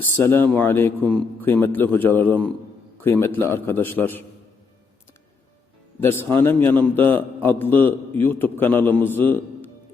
Esselamu Aleyküm kıymetli hocalarım, kıymetli arkadaşlar. Dershanem Yanımda adlı YouTube kanalımızı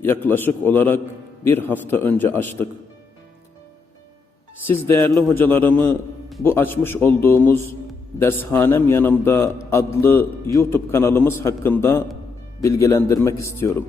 yaklaşık olarak bir hafta önce açtık. Siz değerli hocalarımı bu açmış olduğumuz Dershanem Yanımda adlı YouTube kanalımız hakkında bilgilendirmek istiyorum.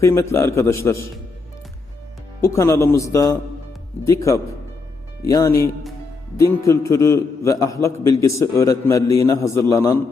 Kıymetli arkadaşlar, bu kanalımızda DİKAP yani din kültürü ve ahlak bilgisi öğretmenliğine hazırlanan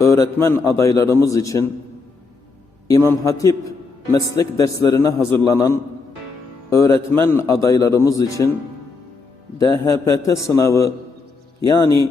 öğretmen adaylarımız için İmam Hatip meslek derslerine hazırlanan öğretmen adaylarımız için DHPT sınavı yani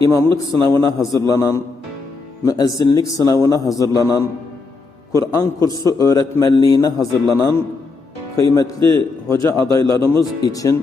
imamlık sınavına hazırlanan, müezzinlik sınavına hazırlanan, Kur'an kursu öğretmenliğine hazırlanan kıymetli hoca adaylarımız için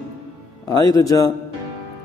ayrıca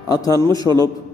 atanmış olup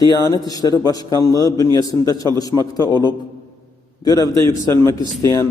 Diyanet İşleri Başkanlığı bünyesinde çalışmakta olup görevde yükselmek isteyen,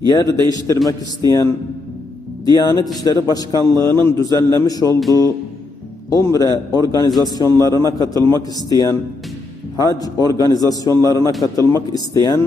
yer değiştirmek isteyen, Diyanet İşleri Başkanlığı'nın düzenlemiş olduğu umre organizasyonlarına katılmak isteyen, hac organizasyonlarına katılmak isteyen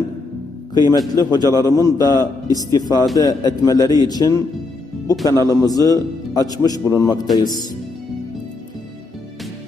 kıymetli hocalarımın da istifade etmeleri için bu kanalımızı açmış bulunmaktayız.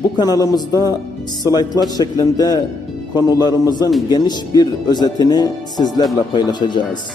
Bu kanalımızda slaytlar şeklinde konularımızın geniş bir özetini sizlerle paylaşacağız.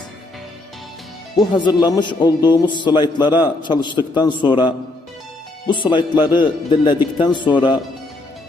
Bu hazırlamış olduğumuz slaytlara çalıştıktan sonra, bu slaytları dinledikten sonra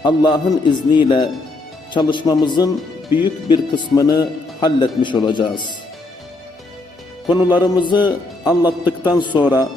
Allah'ın izniyle çalışmamızın büyük bir kısmını halletmiş olacağız. Konularımızı anlattıktan sonra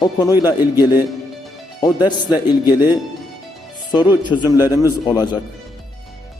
o konuyla ilgili, o dersle ilgili soru çözümlerimiz olacak.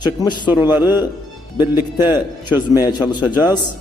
Çıkmış soruları birlikte çözmeye çalışacağız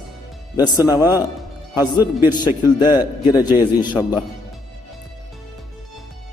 ve sınava hazır bir şekilde gireceğiz inşallah.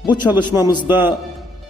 Bu çalışmamızda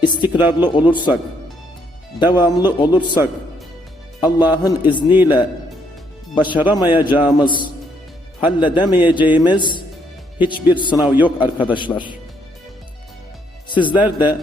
istikrarlı olursak, devamlı olursak, Allah'ın izniyle başaramayacağımız, halledemeyeceğimiz hiçbir sınav yok arkadaşlar. Sizler de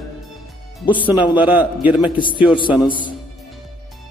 bu sınavlara girmek istiyorsanız,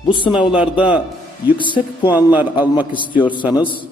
bu sınavlarda yüksek puanlar almak istiyorsanız,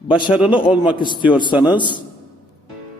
başarılı olmak istiyorsanız,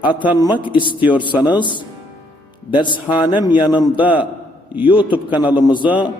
atanmak istiyorsanız, dershanem yanımda YouTube kanalımıza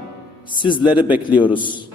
sizleri bekliyoruz.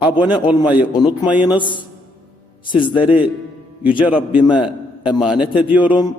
Abone olmayı unutmayınız. Sizleri yüce Rabbime emanet ediyorum.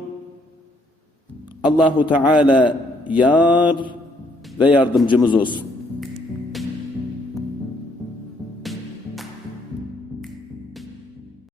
Allahu Teala yar ve yardımcımız olsun.